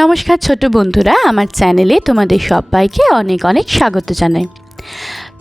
নমস্কার ছোট বন্ধুরা, আমার চ্যানেলে তোমাদের সবাইকে অনেক অনেক স্বাগত জানাই।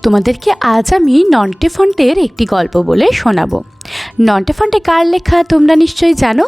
তোমাদেরকে আজ আমি নন্টে ফন্টের একটি গল্প বলে শোনাবো। নন্টে ফন্টে কার লেখা তোমরা নিশ্চয়ই জানো?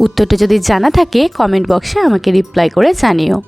উত্তরটা যদি জানা থাকে কমেন্ট বক্সে আমাকে রিপ্লাই করে জানিও।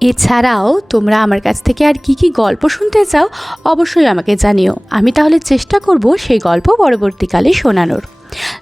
এছাড়াও তোমরা আমার কাছ থেকে আর কি কি গল্প শুনতে চাও, অবশ্যই আমাকে জানিও। আমি তাহলে চেষ্টা করব সেই গল্প পরবর্তীকালে শোনানোর।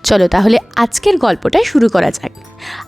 চলো তাহলে আজকের গল্পটা শুরু করা যাক।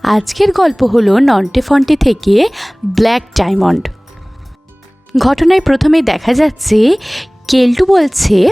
আজকের গল্প হলো নন্টে ফন্টে থেকে ব্ল্যাক ডায়মন্ড। ঘটনায় প্রথমে দেখা যাচ্ছে, কেলটু বলছে,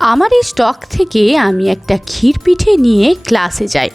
আমার এই স্টক থেকে আমি একটা ক্ষীর পিঠে নিয়ে ক্লাসে যাই।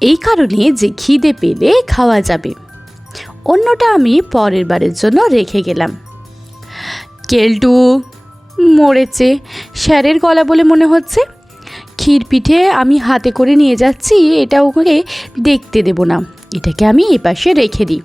এই কারণে যে খিদে পেলে খাওয়া যাবে। অন্যটা আমি পরের বারের জন্য রেখে গেলাম। কেলটু, মরেছে। স্যারের গলা বলে মনে হচ্ছে? ক্ষীর পিঠে আমি হাতে করে নিয়ে যাচ্ছি, এটা ওকে দেখতে দেব না। এটাকে আমি এপাশে রেখে দিই।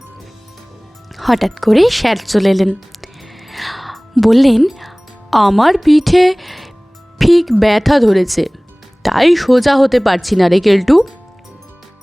হঠাৎ করে স্যার চলে এলেন। বললেন, আমার পিঠে ঠিক ব্যথা ধরেছে, তাই সোজা হতে পারছি না রে কেলটু।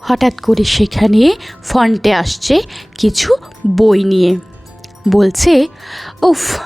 হঠাৎ করে সেখানে ফন্টে আসছে কিছু বই নিয়ে। বলছে, উফ,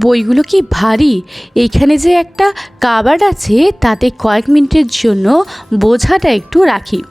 বইগুলো কি ভারী। এইখানে যে একটা কাবার্ড আছে, তাতে কয়েক মিনিটের জন্য বোঝাটা একটু রাখি।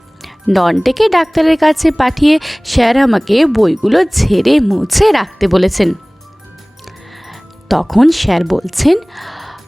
ননটেকে ডাক্তারের কাছে পাঠিয়ে স্যার আমাকে বইগুলো ঝেড়ে মুছে রাখতে বলেছেন। তখন স্যার বলছেন,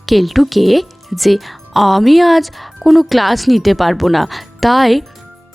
কেলটুকে, যে আমি আজ কোনো ক্লাস নিতে পারব না, তাই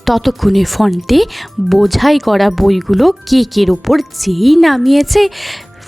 ততক্ষণে ফন্টে বোঝাই করা বইগুলো কেকের ওপর যেই নামিয়েছে।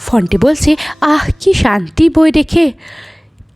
ফন্টে বলছে, আহ, কি শান্তি বই রেখে।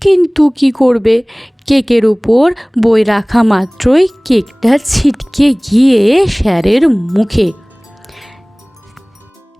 কিন্তু কি করবে? কেকের উপর বই রাখা মাত্রই কেকটা ছিটকে গিয়ে স্যারের মুখে।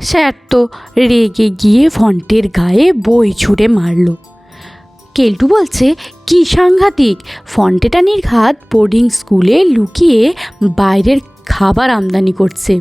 স্যার তো রেগে গিয়ে ফন্টের গায়ে বই ছুঁড়ে মারলো। কেলটু বলছে, কি সাংঘাতিক। ফন্টেটানির ঘাত বোর্ডিং স্কুলে লুকিয়ে বাইরের খাবার আমদানি করছে।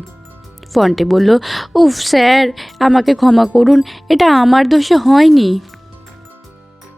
ফন্টে বলল, উফ স্যার, আমাকে ক্ষমা করুন, এটা আমার দোষে হয়নি।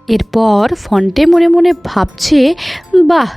এরপর ফন্টে মনে মনে ভাবছে, বাহ,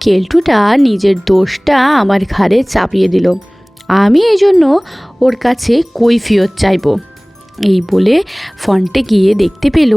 কেলটুটা নিজের দোষটা আমার ঘাড়ে চাপিয়ে দিল। আমি এই জন্য ওর কাছে কৈফিয়ত চাইব। এই বলে ফন্টে গিয়ে দেখতে পেল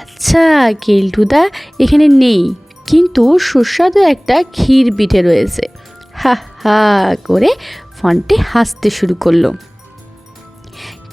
আচ্ছা কেলটুদা, এখানে নেই। কিন্তু সুস্বাদু একটা ক্ষীর পিঠে রয়েছে। হা হা করে ফন্টে হাসতে শুরু করল।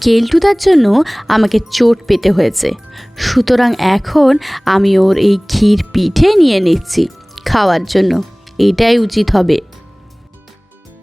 কেলটুদার জন্য আমাকে চোট পেতে হয়েছে। সুতরাং এখন আমি ওর এই ক্ষীর পিঠে নিয়ে নিচ্ছি খাওয়ার জন্য। এটাই উচিত হবে।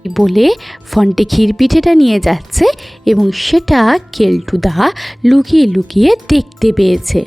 বলে ফন্টে ক্ষীর পিঠেটা নিয়ে যাচ্ছে এবং সেটা কেলটুদা লুকিয়ে লুকিয়ে দেখতে পেয়েছে।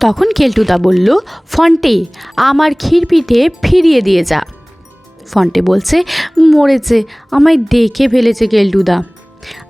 তখন কেলটুদা বলল, ফন্টে, আমার ক্ষীর পিঠে ফিরিয়ে দিয়ে যা। ফন্টে বলছে, মরেছে, আমায় দেখে ফেলেছে কেলটুদা।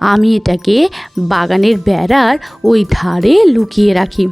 আমি এটাকে বাগানের বেড়ার ওই ধারে লুকিয়ে রাখি।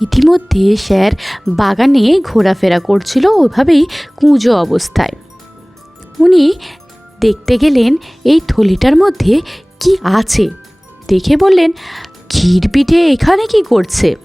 ইতিমধ্যে স্যার বাগানে ঘোরাফেরা করছিল ওইভাবেই কুঁজো অবস্থায়। উনি দেখতে গেলেন এই থলিটার মধ্যে কি আছে। দেখে বললেন, ক্ষীর এখানে কি করছে?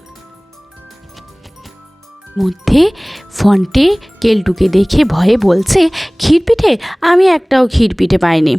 মধ্যে ফন্টে কেলটুকে দেখে ভয়ে বলছে, ক্ষীর পিঠে? আমি একটাও ক্ষীর পিঠে পাইনি।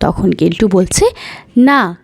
তখন কেলটু বলছে, না,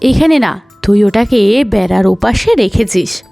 এখানে না, তুই ওটাকে বেড়ার ওপাশে রেখেছিস।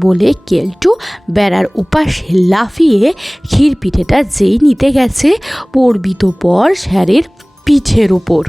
বলে কেলটু বেড়ার উপাসে লাফিয়ে ক্ষীর পিঠেটা যেই নিতে গেছে পড়বি তো পর স্যারের পিঠের ওপর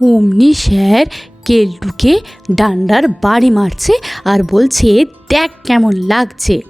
অমনি স্যার কেলটুকে ডান্ডার বাড়ি মারছে আর বলছে, দেখ কেমন লাগছে।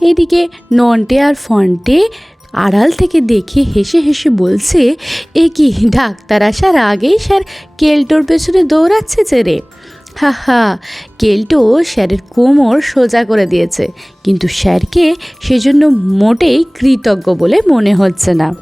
এদিকে নন্টে আর ফন্টে আড়াল থেকে দেখে হেসে হেসে বলছে, এ কি ডাক্তার আসার আগেই স্যার কেলটোর পেছনে দৌড়াচ্ছে রে? হা হা, কেলটো স্যারের কোমর সোজা করে দিয়েছে, কিন্তু স্যারকে সেজন্য মোটেই কৃতজ্ঞ বলে মনে হচ্ছে না।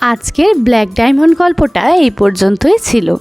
আজকের ব্ল্যাক ডায়মন্ড গল্পটা এই পর্যন্তই ছিল।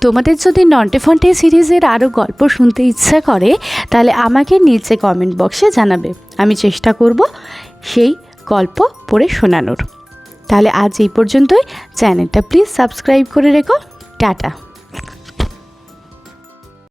তোমাদের যদি নন্টে ফন্টে সিরিজের আরও গল্প শুনতে ইচ্ছা করে, তাহলে আমাকে নিচে কমেন্ট বক্সে জানাবে। আমি চেষ্টা করব সেই গল্প পড়ে শোনানোর। তাহলে আজ এই পর্যন্তই। চ্যানেলটা প্লিজ সাবস্ক্রাইব করে রেখো। টাটা।